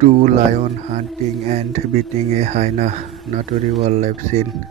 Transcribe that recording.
Two lion hunting and beating a hyena. Not Natural wildlife scene.